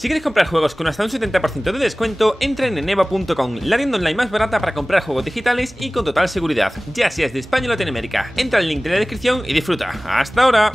Si queréis comprar juegos con hasta un 70% de descuento, entren en evo.com, la tienda online más barata para comprar juegos digitales y con total seguridad, ya seas de España o Latinoamérica. Entra al link de la descripción y disfruta. ¡Hasta ahora!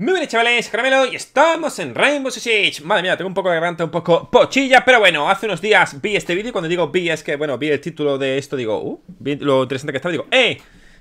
Muy bien chavales, Caramelo y estamos en Rainbow Six Madre mía, tengo un poco de garganta, un poco pochilla Pero bueno, hace unos días vi este vídeo Cuando digo vi es que, bueno, vi el título de esto Digo, uh, lo interesante que estaba Digo, ¡eh!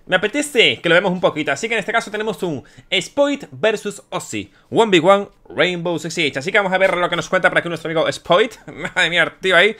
Me apetece que lo vemos un poquito, así que en este caso tenemos un Spoit vs Ozzy. 1v1 Rainbow Six Siege. Así que vamos a ver lo que nos cuenta para que nuestro amigo Spoit. Madre mía, tío ahí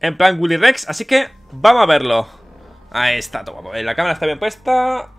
En plan Willy Rex, así que vamos a verlo. Ahí está, todo La cámara está bien puesta.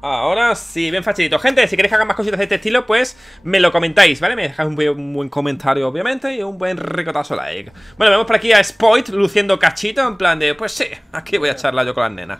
Ahora sí, bien facilito. Gente, si queréis que haga más cositas de este estilo, pues me lo comentáis, ¿vale? Me dejáis un buen, comentario, obviamente Y un buen ricotazo like. Bueno, vemos por aquí a Spoit luciendo cachito En plan de, pues sí, aquí voy a charlar yo con las nenas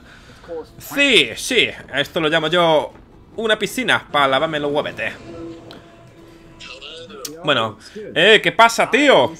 Sí, sí, esto lo llamo yo una piscina para lavarme los huevetes. Bueno, eh, ¿qué pasa, tío?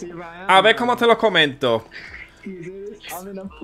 A ver cómo te lo comento.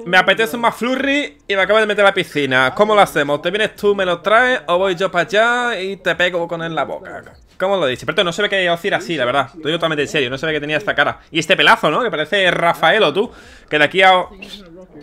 Me apetece un flurry y me acabo de meter a la piscina. ¿Cómo lo hacemos? ¿Te vienes tú, me lo traes o voy yo para allá y te pego con él en la boca? ¿Cómo lo dice? Pero no se ve que Ozzy así, la verdad. Estoy totalmente en serio. No se ve que tenía esta cara. Y este pelazo, ¿no? Que parece Rafael o tú. Que de aquí a,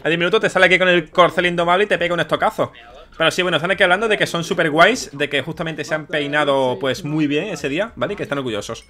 a 10 minutos te sale aquí con el corcel indomable y te pega un estocazo. Pero sí, bueno, están aquí hablando de que son super guays. De que justamente se han peinado, pues, muy bien ese día, ¿vale? Y que están orgullosos.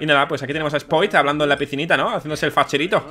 Y nada, pues aquí tenemos a Spoit hablando en la piscinita, ¿no? Haciéndose el facherito.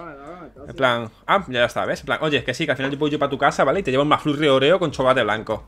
En plan, ah, ya está, ¿ves? En plan, oye, que sí, que al final yo voy yo para tu casa, ¿vale? Y te llevo un McFlurry Oreo con chocolate blanco.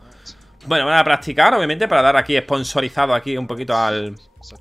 Bueno, van a practicar, obviamente, para dar aquí sponsorizado aquí un poquito al,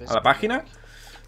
a la página.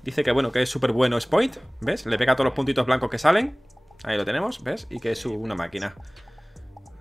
Dice que, bueno, que es súper bueno Spoit, ¿ves? Le pega todos los puntitos blancos que salen. Ahí lo tenemos, ¿ves? Y que es una máquina.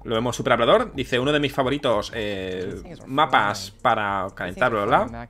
Lo vemos super hablador. Dice, uno de mis favoritos eh, mapas para calentarlo, ¿verdad?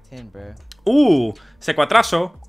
¡Uh! Secuatraso.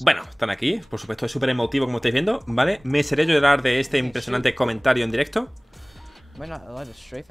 Bueno, están aquí. Por supuesto, es súper emotivo, como estáis viendo, ¿vale? Me seré llorar de este impresionante comentario en directo.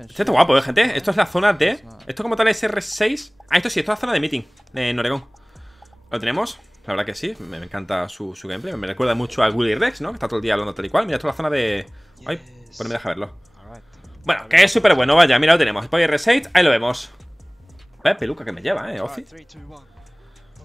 Esto es guapo, ¿eh, gente? Esto es la zona de... Esto como tal es R6 Ah, esto sí, esto es la zona de meeting En Oregón ¿Lo tenemos? La verdad que sí, me, encanta su, gameplay. Me recuerda mucho al Willy Rex, ¿no? Que está todo el día hablando tal y cual. Mira, es la zona de... Ay, pues me deja verlo. Bueno, que es súper bueno, vaya, mira, lo tenemos. Spoiler R6, ahí lo vemos. Vaya peluca que me lleva, eh, Ozzy.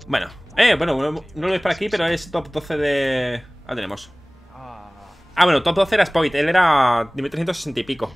Bueno, eh, bueno, no, lo veis por aquí Pero es top 12 de... Ahí tenemos. Ah, bueno, top 12 era Spoit Él era nivel 360 y pico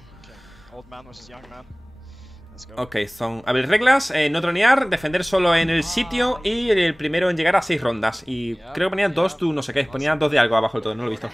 Ok, son... A ver, reglas, eh, no tronear, defender solo en el sitio y el primero en llegar a 6 rondas. Y creo que ponía dos, tú no sé qué, ponía dos de algo abajo de todo, no lo he visto.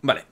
Vale,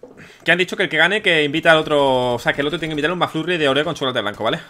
que han dicho que el que gane que invita al otro... O sea, que el otro tiene que invitar un McFlurry de Oreo con chocolate blanco, ¿vale?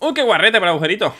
¡Uh, qué guarrete para agujerito!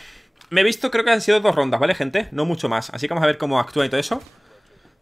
Me he visto, creo que han sido dos rondas, ¿vale, gente? No mucho más, así que vamos a ver cómo actúa y todo eso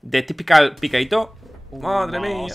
De typical picadito Madre mía.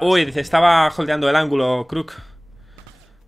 Uy, dice, estaba holdeando el ángulo, Crook.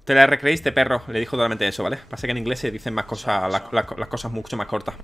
Te la recreíste, perro. Le dijo totalmente eso, ¿vale? Pasa que en inglés se dicen más cosas, las cosas mucho más cortas.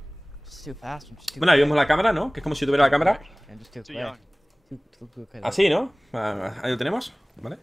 Bueno, ahí vemos la cámara, ¿no? Que es como si tuviera la cámara. Así, ¿no? Ah, ahí lo tenemos, ¿vale?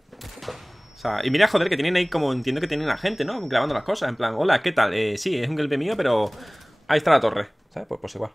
O sea, y mira, joder, que tienen ahí como entiendo que tienen la gente, ¿no? Grabando las cosas, en plan, hola, ¿qué tal? Eh, sí, es un gameplay mío, pero ahí está la torre, ¿sabes? Pues, pues igual.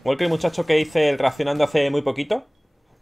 Igual que el muchacho que hice el reaccionando hace muy poquito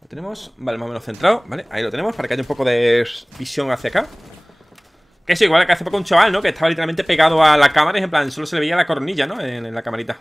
Lo tenemos, vale, más o menos centrado Vale, ahí lo tenemos, para que haya un poco de visión hacia acá. Que es igual que hace poco un chaval, ¿no? Que estaba literalmente pegado a la cámara y en plan, solo se le veía la cornilla, ¿no? En, la camarita.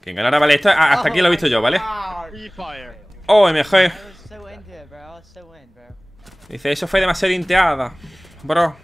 Quien ganara, vale, esto, hasta aquí lo he visto yo, ¿vale? Oh, MG Dice, eso fue demasiado inteada Bro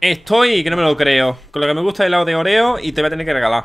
Estoy, que no me lo creo. Con lo que me gusta el lado de Oreo Y te voy a tener que regalar.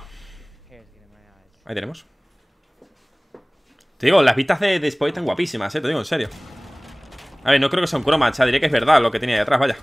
Ahí tenemos Te digo, las vistas de, de están guapísimas, eh Te digo, en serio. A ver, no creo que sea un croma, Diré que es verdad lo que tenía ahí atrás, vaya.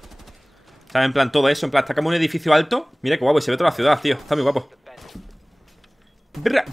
Está en plan todo eso En plan, está como un edificio alto. Mira qué guapo, y se ve toda la ciudad, tío Está muy guapo. Mira,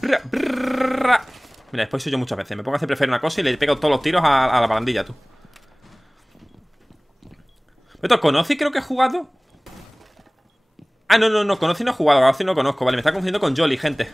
después soy yo muchas veces Me pongo a hacer preferir una cosa y le pego todos los tiros a, la barandilla, tú. ¿Esto conoce? Creo que he jugado. Ah, no, no, no, Conoce no he jugado, Conoce no conozco Vale, me está confundiendo con Jolly, gente.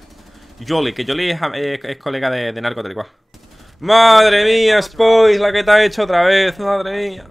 Jolly, que Jolly es, colega de, Narco tal Madre mía, Spoils, la que te ha hecho otra vez Madre mía.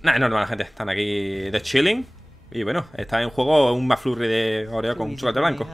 Nah, es normal, gente Están aquí de chilling. Y bueno, está en juego un McFlurry de Oreo con chocolate blanco.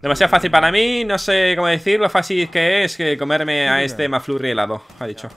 Demasiado fácil para mí No sé cómo decir lo fácil que es que comerme a este McFlurry helado Ha dicho.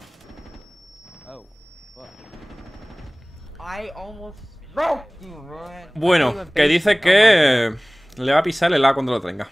Bueno, que dice que le va a pisar el lado cuando lo tenga.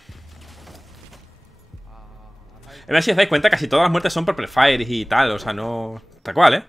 A ver si os dais cuenta, casi todas las muertes son por prefire y tal, o sea, no... Tal cual, ¿eh?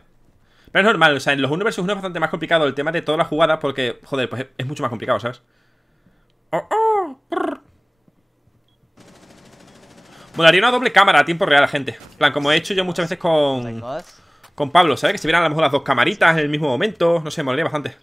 Pero es normal, o sea, en los 1 vs 1 es bastante más complicado el tema de todas las jugadas porque, joder, pues es mucho más complicado, ¿sabes? Oh, oh, Molaría una doble cámara a tiempo real, gente. En plan, como he hecho yo muchas veces con... Con Pablo, ¿sabes? Que se vieran a lo mejor las dos camaritas en el mismo momento. No sé, molaría bastante.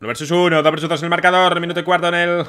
1 vs 1, 2 vs 2 en el marcador, minuto y cuarto en el...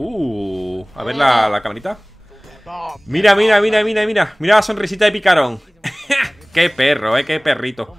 Uh, a ver la, la camarita. Mira, mira, mira, mira, mira. Mira la sonrisita de picarón. qué perro, eh, qué perrito.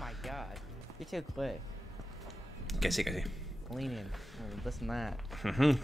Que sí, que sí.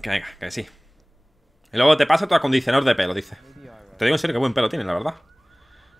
que venga, que sí. Y luego te pasa tu acondicionador de pelo, dice. Te digo en serio que buen pelo tiene, la verdad.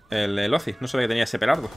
El, el no sabía que tenía ese pelardo.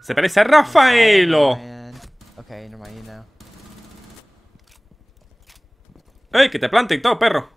Se parece a Rafaelo. ¡Ey! Que te plante y todo, perro.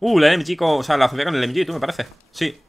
Uh, la MG con... O sea, la asociación con el MG, tú me parece. Sí.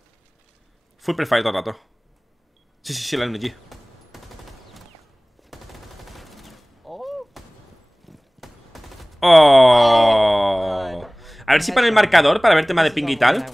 Full prefire todo el rato. Sí, sí, sí, la MG. Oh. A ver si para el marcador para ver tema de ping y tal.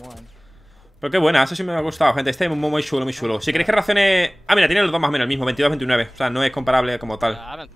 Pero qué buena, eso sí me ha gustado, gente. Este es muy, muy chulo, muy chulo. Si queréis que racione. Ah, mira, tiene los dos más o menos el mismo, 22-29. O sea, no es comparable como tal.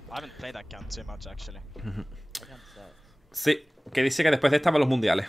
Sí, que dice que después de esta van los mundiales.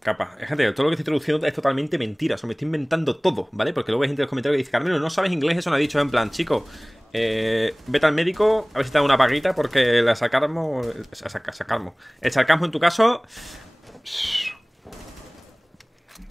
Capa. Gente, todo lo que estoy traduciendo es totalmente mentira. O sea, me estoy inventando todo, ¿vale? Porque luego hay gente en los comentarios que dice, Carmelo, no sabes inglés, eso no ha dicho. En plan, chico, eh, vete al médico, a ver si te da una paguita, porque la sacamos. Sacamos. El sarcasmo en tu caso.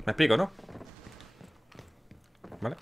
Me explico, ¿no? ¿Vale?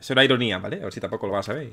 Es una ironía, ¿vale? A ver si tampoco lo vas a ver.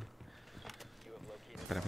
Espera,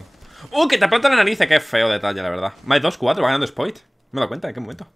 ¡Uh! Que te aplanta la nariz! Qué feo detalle, la verdad. Más 2-4, va ganando Spoit. Me he cuenta, ¿en qué momento?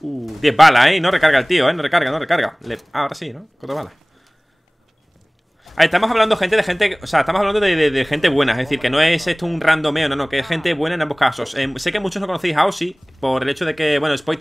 Uh, 10 balas, ¿eh? No recarga el tío, ¿eh? No recarga, no recarga. Ah, ahora sí, ¿no? Cuatro balas. Ahí estamos hablando, gente, de gente... O sea, estamos hablando de, gente buena. Es decir, que no es esto un randomeo, no, no. Que es gente buena en ambos casos. Eh, sé que muchos no conocéis a por el hecho de que, bueno, Spoit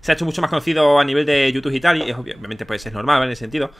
se ha hecho mucho más conocido a nivel de YouTube y tal. Y obviamente, pues es normal, ¿vale? En ese sentido.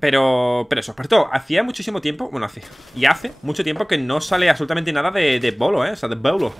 Pero, pero eso, todo, hacía muchísimo tiempo, bueno, hace, y hace mucho tiempo que no sale absolutamente nada de, de Bolo, ¿eh? O sea, de Bolo.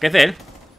¿Qué es de él?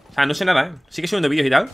O sea, no sé nada, ¿eh? Sigue subiendo vídeos y tal.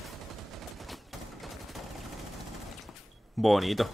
Bonito.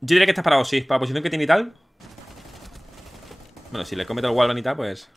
Yo diría que está parado, sí. Para la posición que tiene y tal. Bueno, si le comete el Walvan y tal, pues...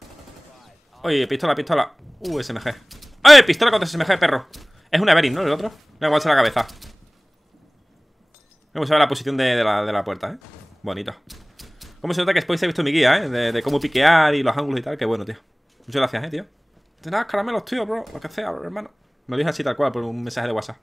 Oye, pistola, pistola. Uh, SMG. ¡Eh! Pistola contra SMG, perro. Es un Everin, ¿no? El otro. Le voy a la cabeza. Vamos a ver la posición de, la, puerta, ¿eh? Bonito. ¿Cómo se nota que después he visto mi guía, eh? De, cómo piquear y los ángulos y tal. Qué bueno, tío. Muchas gracias, eh, tío. De nada, caramelos, tío, bro. Lo que sea, hermano. Me lo dije así tal cual por un mensaje de WhatsApp.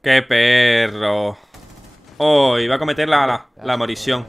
¡Qué perro! Oh, iba a cometer la, la, la morición.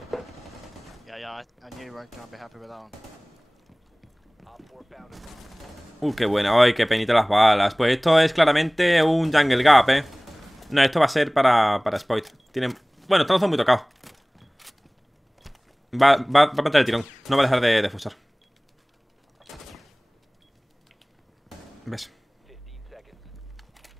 Uh, qué buena. Ay, qué penita las balas. Pues esto es claramente un jungle gap, eh. No, esto va a ser para, para Spoit. Tienen... Bueno, están los muy tocados. Va, va, va a meter el tirón. No va a dejar de, de fusar. ¿Ves?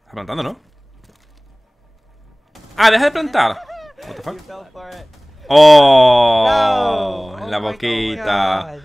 Está plantando, ¿no? Ah, deja de plantar. Oh, en la boquita.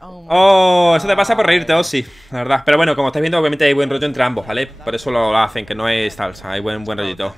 Oh, eso te pasa por reírte, Ozzy, la verdad. Pero bueno, como estáis viendo, obviamente hay buen rollo entre ambos, ¿vale? Por eso lo hacen, que no es tal, o sea, hay buen, buen rollito.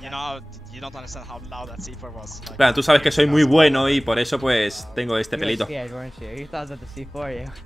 Claro, tú sabes que soy muy bueno y por eso pues tengo este pelito.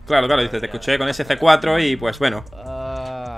Claro, claro, dices, te escuché con ese C4 y pues bueno,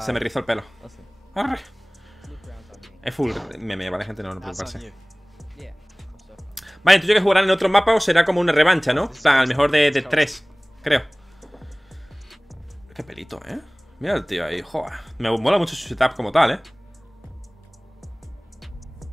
se me rizó el pelo. Es full meme, vale, gente, no, no preocuparse. Vale, entonces que jugarán en otro mapa o será como una revancha, ¿no? O sea, al mejor de, de tres, creo. Qué pelito, ¿eh? Mira el tío ahí, joder. Me mola mucho su setup como tal, ¿eh?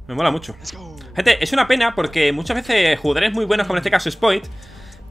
Me mola mucho. Gente, es una pena porque muchas veces jugadores muy buenos, como en este caso Spoit,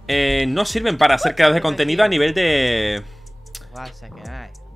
eh, no sirven para ser creadores de contenido a nivel de...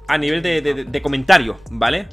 A nivel de, de, de comentario, ¿vale?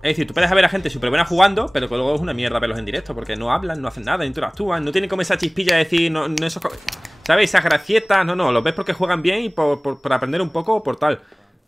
Es decir, tú puedes ver a gente súper buena jugando, pero que luego es una mierda verlos en directo, porque no hablan, no hacen nada, interactúan, no tienen como esa chispilla de decir, no, no eso, ¿sabes? Esas gracietas, no, no, los ves porque juegan bien y por, por, aprender un poco o por tal.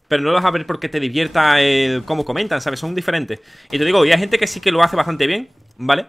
Pero no los vas a ver porque te divierta el cómo comentan, ¿sabes? Son diferentes. Y te digo, y hay gente que sí que lo hace bastante bien, ¿vale?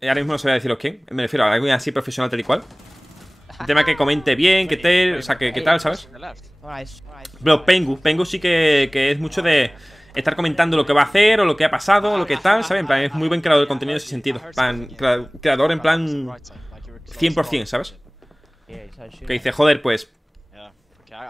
Ahora mismo no sabía deciros quién, me refiero a alguien así profesional tal y cual. El tema que comente bien, que tal, o sea, que, que tal, ¿sabes? Pero Pengu, Pengu sí que, que es mucho de estar comentando lo que va a hacer o lo que ha pasado o lo que tal, ¿sabes? En plan, es muy buen creador de contenido en ese sentido. plan, creador en plan 100%, ¿sabes? Que dice, joder, pues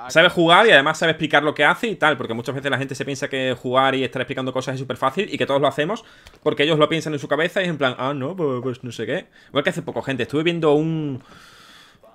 sabe jugar y además sabe explicar lo que hace y tal, porque muchas veces la gente se piensa que jugar y estar explicando cosas es súper fácil y que todos lo hacemos porque ellos lo piensan en su cabeza y es en plan, ah, no, pues, pues no sé qué. Igual que hace poco, gente, estuve viendo un...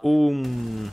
Un...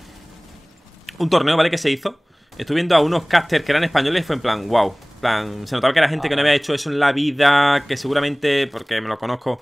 Un torneo, ¿vale? Que se hizo. Estuve viendo a unos casters que eran españoles y fue en plan, wow, plan, se notaba que era gente que no había hecho eso en la vida, que seguramente, porque me lo conozco,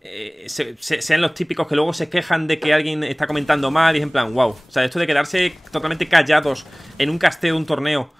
eh, sean los típicos que luego se quejan de que alguien está comentando mal y es en plan, wow. O sea, esto de quedarse totalmente callados en un casteo, un torneo,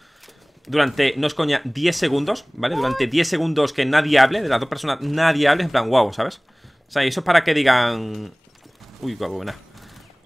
durante, no es coña, 10 segundos, ¿vale? Durante 10 segundos que nadie hable, de las dos personas, nadie hable, en plan, wow, ¿sabes? O sea, eso es para que digan... Uy, guau, buena.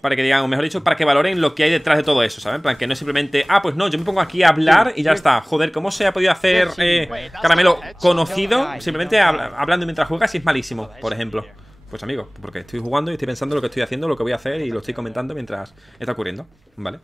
Para que digan, o mejor dicho, para que valoren lo que hay detrás de todo eso, ¿saben? En plan, que no es simplemente, ah, pues no, yo me pongo aquí a hablar y ya está. Joder, ¿cómo se ha podido hacer eh, caramelo conocido simplemente hablando mientras juegas si es malísimo, por ejemplo? Pues amigo, porque estoy jugando y estoy pensando lo que estoy haciendo, lo que voy a hacer y lo estoy comentando mientras está ocurriendo, ¿vale?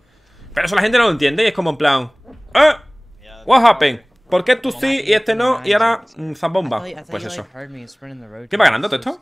Pero eso la gente no lo entiende y es como en plan, ¡Eh! What happened? ¿Por qué tú sí y este no? Y ahora, mmm, zambomba. Pues eso. ¿Qué va ganando todo esto?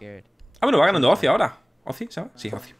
Ah, bueno, va ganando Ozi ahora. ¿Ozi, sabes? Sí, Ozi.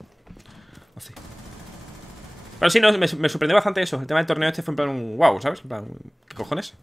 Pero sí, no, me, sorprendió bastante eso. El tema del torneo este fue en plan un wow, ¿sabes? En plan, ¿qué cojones?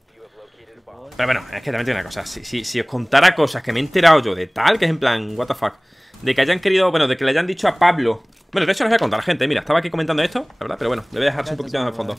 Pero bueno, es que también tiene una cosa. Si, si, os contara cosas que me he enterado yo de tal, que es en plan, what the fuck. De que hayan querido, bueno, de que le hayan dicho a Pablo. Bueno, de hecho les voy a contar, gente. Mira, estaba aquí comentando esto, la verdad, pero bueno, le voy a dejarse un poquito más al fondo.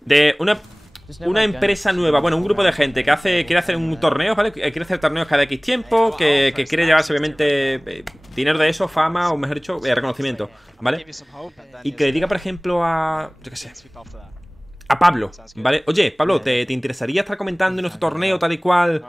De una una empresa nueva, bueno, un grupo de gente que hace quiere hacer un torneo, ¿vale? Quiere hacer torneos cada X tiempo, que, quiere llevarse obviamente eh, dinero de eso, fama, o mejor dicho, eh, reconocimiento, ¿vale? Y que le diga, por ejemplo, a... yo qué sé... A Pablo, ¿vale? Oye, Pablo, ¿te, interesaría estar comentando en nuestro torneo tal y cual?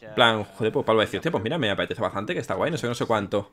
En plan, joder, pues Pablo decir, hostia, pues mira, me apetece bastante, que está guay, no sé, no sé cuánto.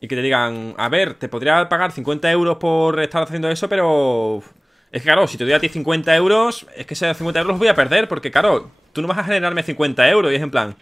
Y que te digan, a ver, te podría pagar 50 euros por estar haciendo eso, pero... Es que claro, si te doy a ti 50 euros, es que esos 50 euros los voy a perder, porque claro, tú no vas a generarme 50 euros y es en plan...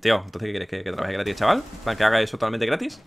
Tío, ¿entonces qué quieres? ¿Que, trabaje gratis, chaval? ¿Para que haga eso totalmente gratis?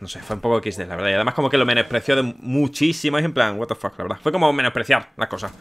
No sé, fue un poco XD, la verdad. Y además como que lo menospreció de muchísimo. Es en plan, what the fuck, la verdad. Fue como menospreciar las cosas.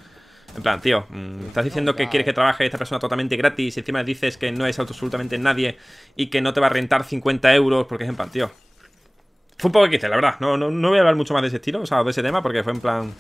En plan, tío, mm, estás diciendo que quieres que trabaje esta persona totalmente gratis y encima dices que no es absolutamente nadie y que no te va a rentar 50 euros porque es en plan, tío. Fue un poco XD, la verdad. No, no, no voy a hablar mucho más de ese estilo, o sea, de ese tema porque fue en plan...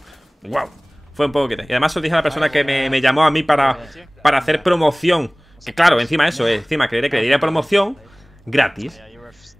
Wow, fue un poco que te... Y además os dije a la persona que me, llamó a mí para, para hacer promoción. Que claro, encima eso, eh, encima que le diría promoción gratis.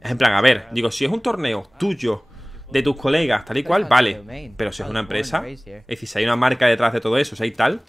En plan, a ver, digo, si es un torneo tuyo, de tus colegas, tal y cual, vale. Pero si es una empresa, es decir, si hay una marca detrás de todo eso, si hay tal,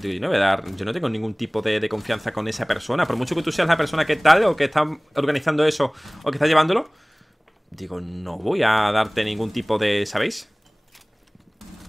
digo, yo no voy a dar, yo no tengo ningún tipo de, de, confianza con esa persona. Por mucho que tú seas la persona que tal, o que está organizando eso, o que está llevándolo, digo, no voy a darte ningún tipo de, ¿sabéis?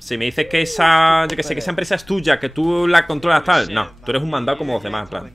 Si me dices que esa, yo que sé, que esa empresa es tuya, que tú la controlas tal, no, tú eres un mandado como los demás, en plan.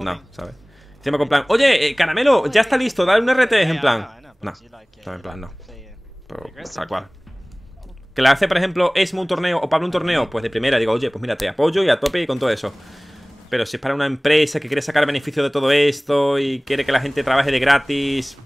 No, ¿sabes? Encima con plan, oye, eh, caramelo, ya está listo, dale un RT, en plan. No, en plan, no. Pero, tal cual. Que le hace, por ejemplo, Esmo un torneo o Pablo un torneo, pues de primera digo, oye, pues mira, te apoyo y a tope y con todo eso. Pero si es para una empresa que quiere sacar beneficio de todo esto y quiere que la gente trabaje de gratis.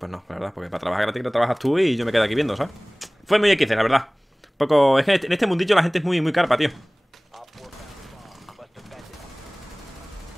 Pues no, la verdad, porque para trabajar gratis no trabajas tú y yo me quedo aquí viendo, ¿sabes? Fue muy X, la verdad. Poco... Es que en este mundillo la gente es muy, muy carpa, tío.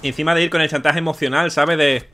encima de ir con el chantaje emocional, ¿sabes? De...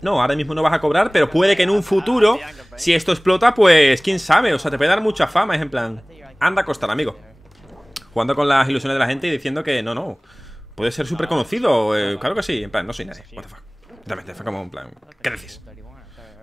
No. ahora mismo no vas a cobrar, pero puede que en un futuro, si esto explota, pues quién sabe. O sea, te puede dar mucha fama, es en plan... Anda a costar, amigo. Jugando con las ilusiones de la gente y diciendo que no, no. Puede ser súper conocido. Eh, claro que sí. En plan, no soy nadie. What the fuck. Fue como en plan... ¿Qué decís?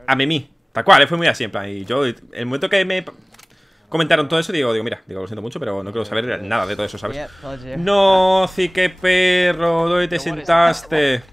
A mí, tal cual, fue muy así, en plan. Y yo, el momento que me comentaron todo eso, digo, digo, mira, digo, lo siento mucho, pero no quiero saber nada de todo eso, ¿sabes? No, sí que perro, ¿dónde te sentaste?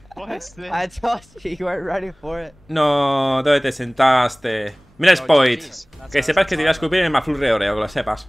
No, ¿dónde te sentaste? Mira Spoit, que sepas que te voy a escupir en el Maflur Oreo, que lo sepas.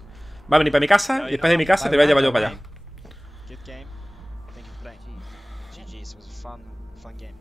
Va a venir para mi casa y después de mi casa te voy a llevar yo para allá.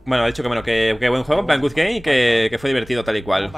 Bueno, ha dicho que bueno, que, que buen juego, en plan good game y que, que fue divertido tal y cual.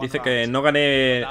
Dice que no gané...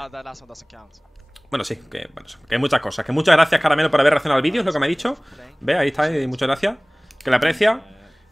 Bueno, sí, que, bueno, que hay muchas cosas. Que muchas gracias, Caramelo, por haber reaccionado al vídeo, es lo que me ha dicho. Ve, ahí está, y muchas gracias. Que la aprecia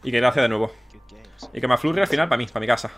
y que gracias de nuevo. Y que me aflurre al final para mí, para mi casa.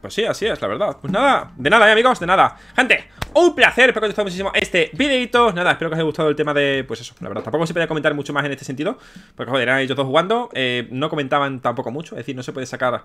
Pues sí, así es, la verdad. Pues nada, de nada, ¿eh, amigos, de nada. Gente, un placer, espero que os haya gustado muchísimo este videito. Nada, espero que os haya gustado el tema de, pues eso, la verdad. Tampoco se podía comentar mucho más en este sentido. Porque, joder, eran ellos dos jugando. Eh, no comentaban tampoco mucho, es decir, no se puede sacar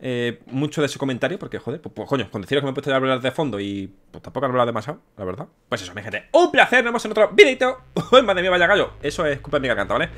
eh, mucho de ese comentario, porque joder, pues, pues, coño, con deciros que me he puesto a hablar de fondo y pues tampoco he hablado demasiado, la verdad. Pues eso, mi gente, un placer, nos vemos en otro videito. Uy, madre mía, vaya gallo. Eso es culpa de mi garganta, ¿vale?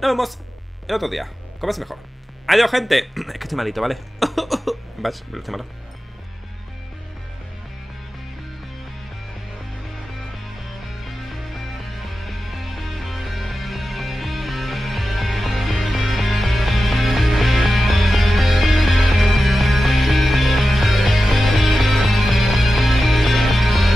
Nos vemos en otro día. Como mejor. Adiós, gente. Es que estoy malito, ¿vale? Vas, estoy malo.